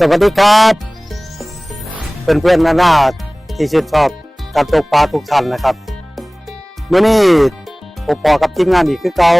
สวัสดีครับเพื่อนเพื่อนๆนานาที่ชื่นชอบการตกปลาทุกท่านนะครับเมื่อนี้ผมพอกับทีมงานอีกคือเก่า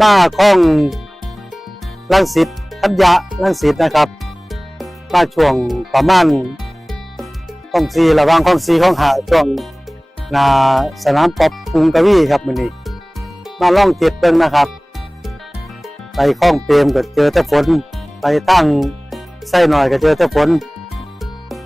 มาข้องลังสิตทัญญะลังสิตนะครับมาช่วงประมาณข้องซีระว่างข้องซีข้องหาช่วงนาสนามปอบกรุงกวีครับมื่อนี้ มาล่องเทียดเบิ้งนะครับ ไปข้องเปรมก็เจอแต่ฝน ไปตั้งไส้หน่อยก็เจอแต่ฝน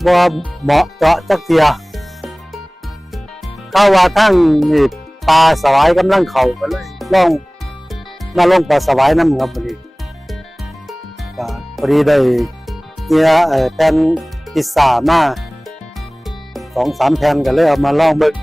บ่เหมาะเจาะจักเทียเข้าว่าทั้งนี่ปลาสวายกำลังเข่ากันเลยล่องมาล่องปลาสวายน้ำครับวันนี้ก็พอดีได้เกียเอ่อแผ่นพิซซ่ามาสองสามแผ่นก็เลยเอามาล่องเบิ่ง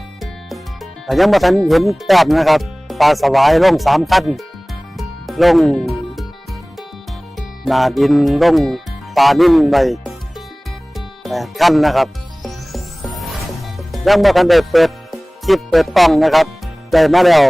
แต่ยังไม่ทันเห็นแต้มนะครับ ปลาสวายล่องสามขั้นล่อง นาดินร่องปลานิ่มไปแปดขั้นนะครับ ยังไม่ทันได้เปิดคลิปเปิดกล้องนะครับได้มาแล้ว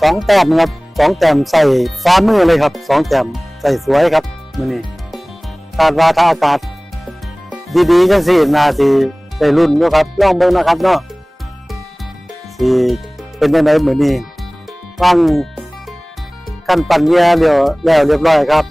สองแต้มนะครับสองแต้มใส่ฟ้ามือเลยครับสองแต้มใส่สวยครับมือนี้คาดว่าถ้าอากาศดีๆจังสินาทีได้รุ่นด้วยครับลองเบิ่งนะครับเนาะสิเป็นยังไงมือนี้ฟังขั้นปั่นเยียเดียวแล้วเรียบร้อยครับ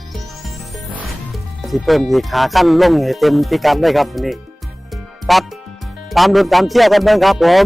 สิเพิ่มอีกหาขั้นลงให้เต็มพิกัดเลยครับวันนี้ครับตามดูตามเชื่อกันเบ้างครับผม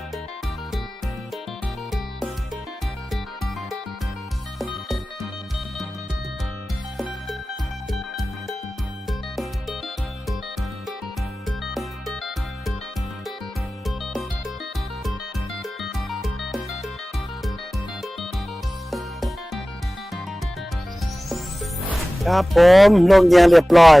ครับผมลงเยียเรียบร้อย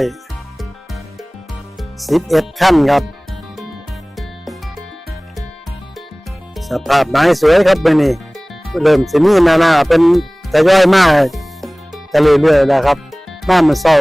สิบเอ็ดขั้นครับ สภาพไม้สวยครับเบนี่เริ่มสิมีนานาเป็นทยอยมากจะเรื่อยๆแล้วครับมามื่อเช้า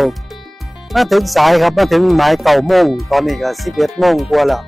มาถึงสายครับมาถึงหมายเก่าโมงตอนนี้ก็สิบเอ็ดโมงกว่าแล้ว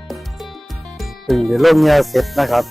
ถึงเดี๋ยวลงเยียเสร็จนะครับ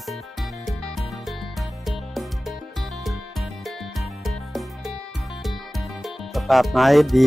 ภาพไม้ดี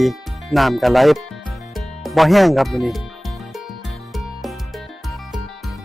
น้ำก็ไหลบ่แห้งครับวันนี้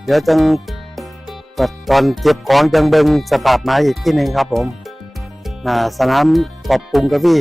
เดี๋ยวจังตัดตอนเก็บของจังเบิงสภาพไม้อีกที่หนึ่งครับผมน้าสนามปรับปรุงกระวี่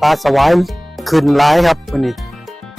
ปลาสวายขึ้นหลายครับวันนี้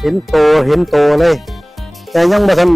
เห็นโตเห็นโตเลย แต่ยังไม่ทัน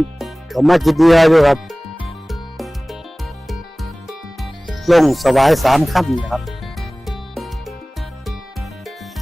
เขามากินเดียอยู่ครับลงสวายสามขั้นนะครับ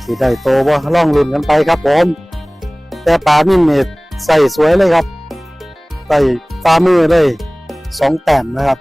สิได้โตว่าล่องลุ่นกันไปครับผม แต่ปลานิ่มเนี่ยใส่สวยเลยครับใส่ฟ้ามือเลยสองแต้มนะครับ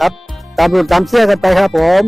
ครับตามรุ่นตามเชื่อกันไปครับผม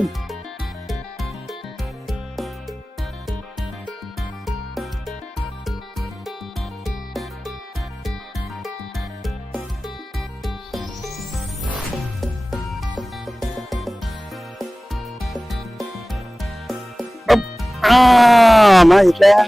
มาอีกแล้ว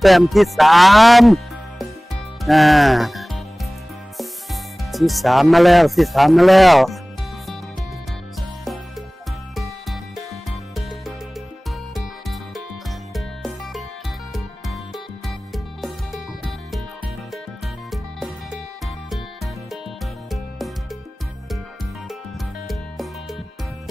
แต้มที่สามอ่าที่สามมาแล้วที่สามมาแล้ว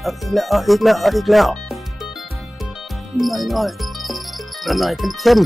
เอาอีกแล้วเอาอีกแล้วเอาอีกแล้วหน่อยหน่อยหน่อยหน่อยเข้มเข้ม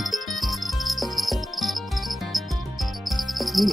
อืม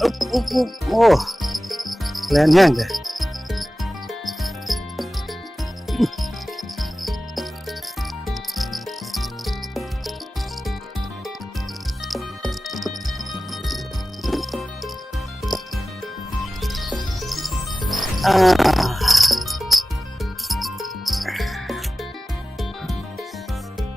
อุ๊บอุ๊บอุ๊บโอ้แรงแห้งเลย มา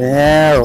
แล้ว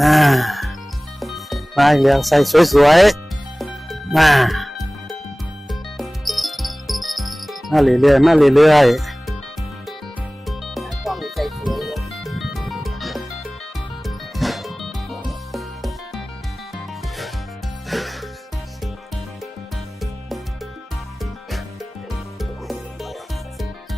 อ่า มาอีกแล้วใส่สวยๆ มา มาเรื่อยๆ มาเรื่อยก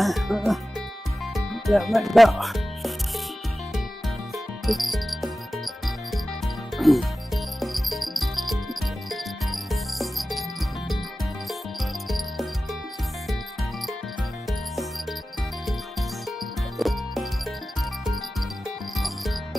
ๆอ่าอ่าเดี๋ยวไม่เดี๋ยว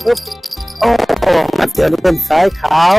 ปึ๊บโอ้มาเจอเป็นสายขาว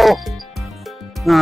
อ่า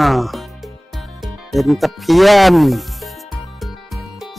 เป็นตะเพียน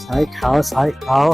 สายขาว สายขาว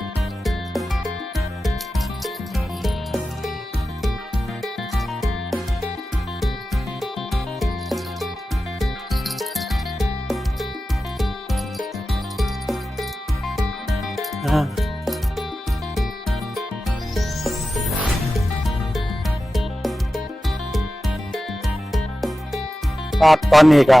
ครับตอนนี้ก็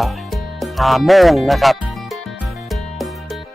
หาโมงนะครับ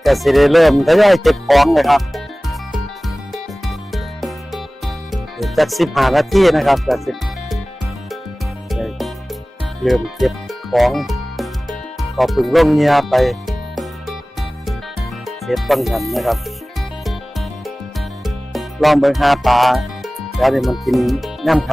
ก็สิได้เริ่มทยอยเก็บของเลยครับจักสิบหานาทีนะครับจากสิได้เริ่มเก็บของก็พึ่งลงเงียไปเก็บต้นหันนะครับ ลองเบิ่งหาปลาแล้วเดี๋ยวมันกินย่ำค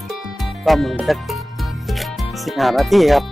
ำก็มึงสัก สิบห้านาทีครับ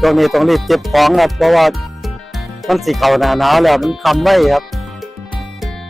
ช่วงนี้ต้องรีบเก็บของครับเพราะว่ามันสีเขาหนาหนาวแล้วมันคำไว้ครับ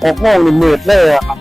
หกโมงนี่มืดเลยครับ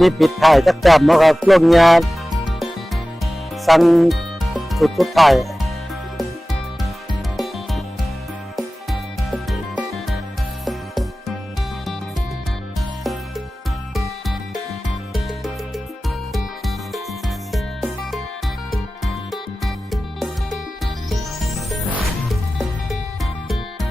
มีปิดท้ายจักจับนาะครับลงยาสั่งสุดสุดท้าย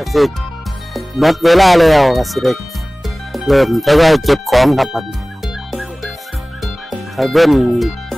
ก็สิหมดเวลาแล้วก็สิได้เริ่มทยอยเก็บของครับพันถ้าเว้น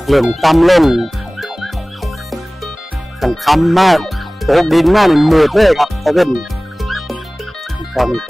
เริ่มต่ำลงขันคำมากตกดินมากนี่มืดเลยครับถ้าเว้นตอนนี้ไป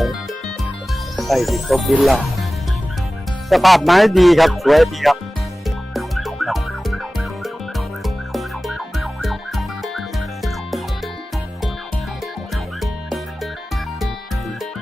ใส่สิตกดินแล้วสภาพไม้ดีครับสวยดีครับ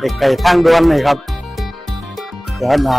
เด็กไก่ทางด่วนนี่ครับเดี๋ยวนา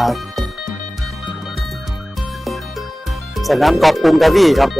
สนามกอบกรุงกะวี่ครับเ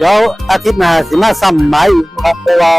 ดี๋ยวอาทิตย์หน้าสิมาซ้ำไม้อีกครับเพราะว่า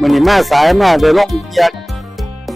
มันนี่มาสายมาเดี๋ยวลงเกียร์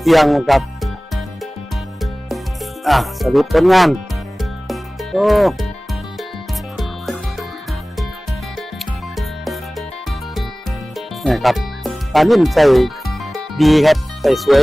เกียงกับ อะสรุปผลงานโอ้นี่ครับปลานิ่มใส่ดีครับ ใส่สวย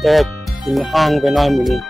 แต่กินห้างไปน้อยมือนี้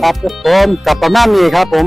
ครับผมกลับประมาณนี้ครับผม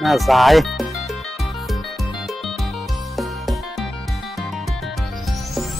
หน้าสาย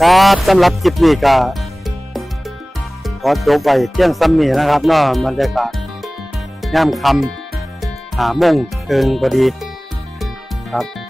ครับสำหรับคลิปนี้ก็ขอจบไปเที่ยงซ้ำนี้นะครับเนาะบรรยากาศย่ำคำหาโมงเกิงพอดีครับ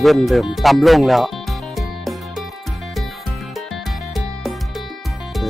เว้นเดิมต่ำลงแล้ว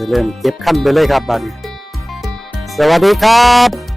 เริ่มเก็บขั้นไปเลยครับบัดนี้ สวัสดีครับ